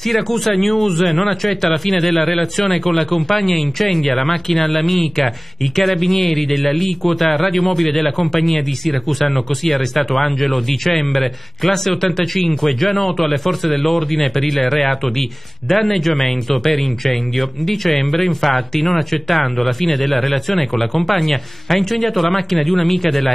Siracusa News non accetta la fine della relazione con la compagnia incendia la macchina all'amica. I carabinieri dell'aliquota radiomobile della compagnia di Siracusa hanno così arrestato Angelo Dicembre, classe 85, già noto alle forze dell'ordine per il reato di danneggiamento per incendio. Dicembre, infatti, non accettando la fine della relazione con la compagnia, ha incendiato la macchina di un'amica della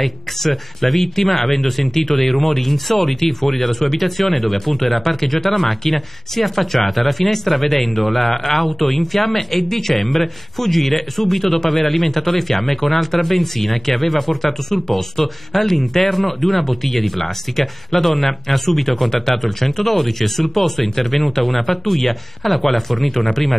ex. La vittima, avendo sentito dei rumori insoliti fuori dalla sua abitazione, dove appunto era parcheggiata la macchina, si è affacciata alla finestra vedendo l'auto in fiamme e Dicembre fuggire subito dopo aver alimentato le fiamme con altra benzina che aveva portato sul posto all'interno di una bottiglia di plastica. La donna ha subito contattato il 112 e sul posto è intervenuta una pattuglia alla quale ha fornito una prima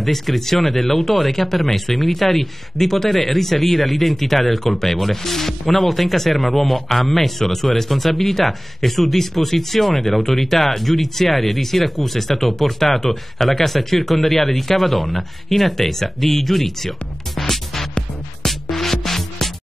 descrizione dell'autore che ha permesso ai militari di poter risalire all'identità del colpevole. Una volta in caserma l'uomo ha ammesso la sua responsabilità e su disposizione dell'autorità giudiziaria di Siracusa è stato portato alla casa circondariale di Cavadonna in attesa di giudizio.